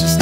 just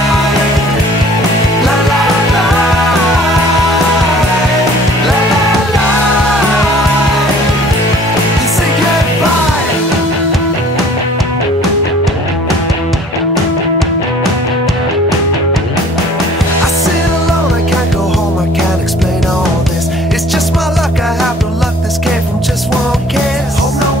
explain all this. It's just my luck, I have no luck. This came from just one kiss. Hope oh, no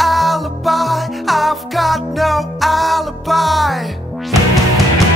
alibi. I've got no alibi.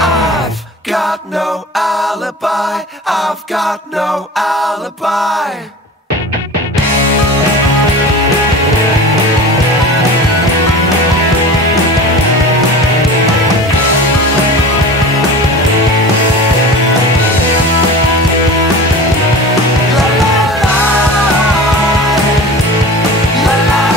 I've got no alibi. I've got no alibi.